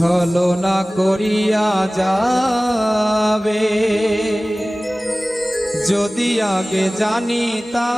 ছলনা করিয়া যাবে। যদি আগে জানিতাম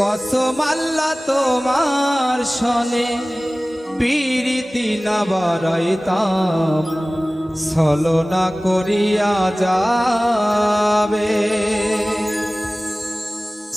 কসম আল্লাহ তোমার সনে পীরিতি না বাড়াইতাম, ছলনা করিয়া যাবে।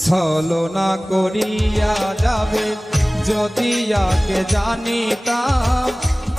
ছলনা করিয়া যাবে যদি আগে জানিতাম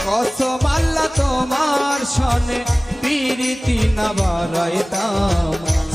কসম আল্লাহ তোমার সনে পিরিতি না বাড়াইতাম।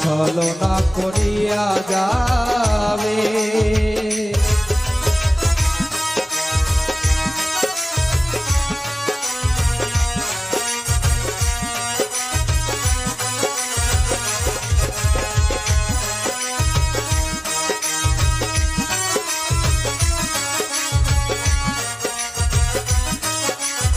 ছলনা করিয়া যাবে।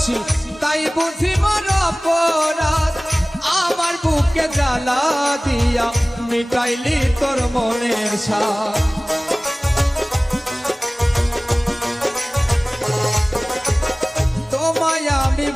ভালোবাসি তাই বুঝি মর অপরাধ, আমার বুকে জ্বালা দিয়া মিটাইলি তোর মনের সাথ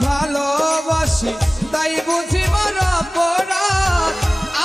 ভালোবাসি, তাই বুঝি মোর অপরাধ,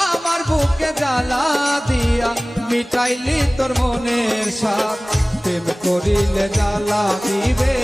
আমার বুকে জ্বালা দিয়া মিটাইলি তোর মনের সাথ প্রেম করিলে জ্বালা দিবে।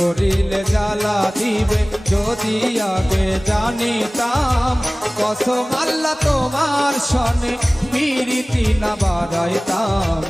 করিলে জ্বালা দিবে, যদি আগে জানিতাম। কসম আল্লাহ তোমার সনে পিরিতি না বাড়াইতাম।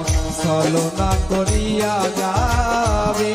চলনা করিয়া যাবে।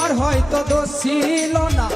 তোমার হয়তো দোষ ছিল না।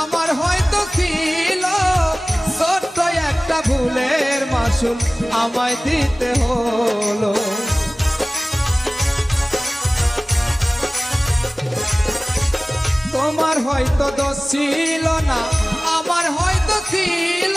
আমার হয়তো ছিল। ছোট্ট একটা ভুলের মাসুল আমায় দিতে হলো। তোমার হয়তো দোষ ছিল না। আমার হয়তো ছিল।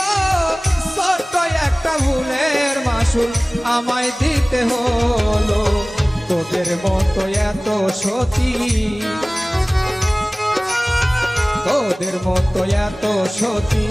ছোট্ট একটা ভুলের মাসুল আমায় দিতে হলো। তোদের মতো এত সতী। তোদের মতো এত সতী,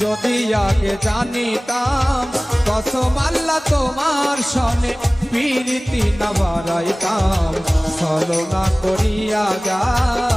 যদি আগে জানিতাম কত মাল্লা তোমার সনে পিরিতি না বাড়াইতাম। ছলনা করিয়া যাবে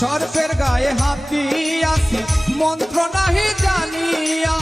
সর্পের গায়ে হাতি আসি, মন্ত্র নাহি জানিয়া,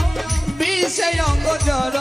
বিষে অঙ্গ জর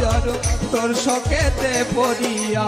জর তোর সকেতে পড়িয়া।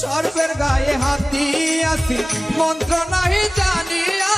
সর্পের গায়ে হাতি আসি, মন্ত্র নাহি জানিয়া,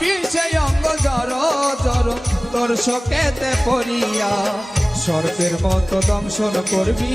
বিষে অঙ্গ জর জর তোর সকেতে পড়িয়া। সর্পের মতো দংশন করবি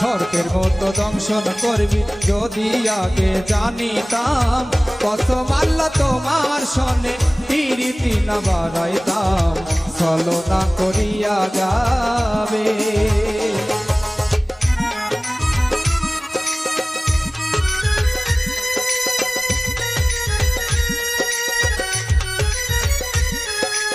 সর্পের মতো দংশন করবি যদি আগে জানিতাম। কত মাল্লা তোমার সনে, তিরিতি না বাড়াইতাম ছলনা করিয়া যাবে।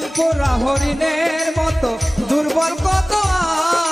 মন পোড়া হরিণের মতো দুর্বল কত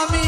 আমি?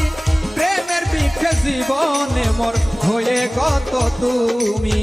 প্রেমের বিক্ষে জীবনে মোর হয়ে কত তুমি?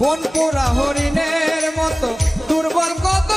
বন পোড়া হরিণের মতো দুর্বল কত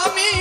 আমি?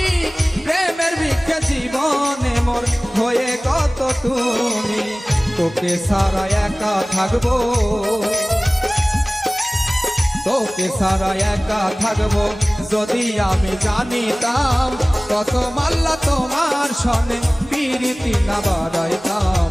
প্রেমের ভিক্ষে জীবনে মোর হয়ে কত তুমি? তোকে সারা একা থাকব। তোকে সারা একা থাকব। যদি আমি জানিতাম কত মাল্লা তোমার সনে পিরিতি না বাড়াইতাম।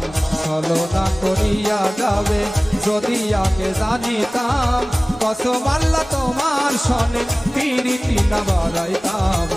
না করিয়া যাবে যদি আগে জানিতাম কত মাল্লা তোমার সনে পিরিতি না বাড়াইতাম।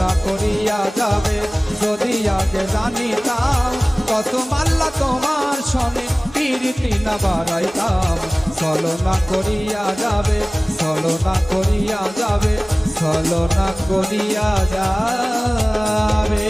না করিয়া যাবে যদি আগে জানিতাম কত মাল্লা তোমার সনে পিরিতি না বাড়াইতাম। চলো না করিয়া যাবে চলো না করিয়া যাবে চলো না করিয়া যাবে।